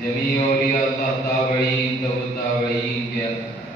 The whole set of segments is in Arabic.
جمیع اولیاء اللہ تابعین دب تابعین کے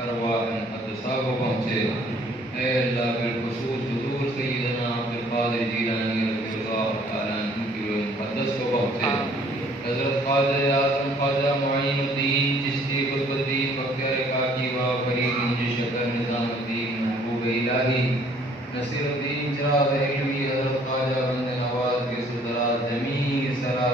ارواح حدثہ کو پہنچے اے اللہ بالخصوص حضور سیدنا عبدالقادر جیلانی رضی اللہ تعالیٰ عنہ کی وہ حدث کو پہنچے حضرت قادر آسم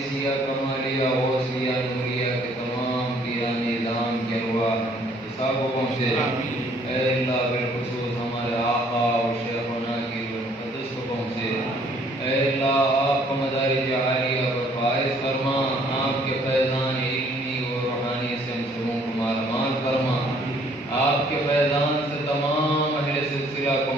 फैसिया कमालिया होसिया नूरिया के तमाम पीरा निज़ाम के रुआ हिसाब पहुँचे।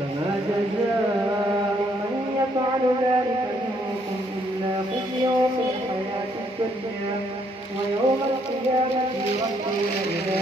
فما جزاء من يفعل ذلك منكم إلا خزي في الحياة الدنيا ويوم القيامة يردون إلى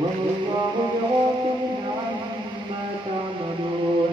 والله بغافل عما تعملون.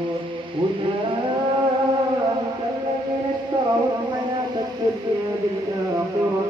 أولئك الذين اشتروا الحياة الدنيا بالآخرة.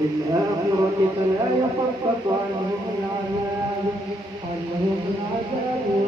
بالآخرة فلا يخفف عنهم العذاب. عنهم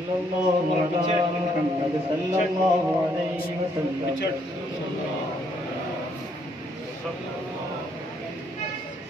صلى الله على محمد صلى الله عليه وسلم.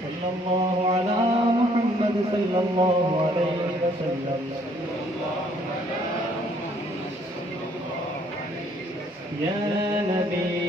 صلى الله على محمد صلى الله عليه وسلم. يا نبي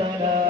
أرسل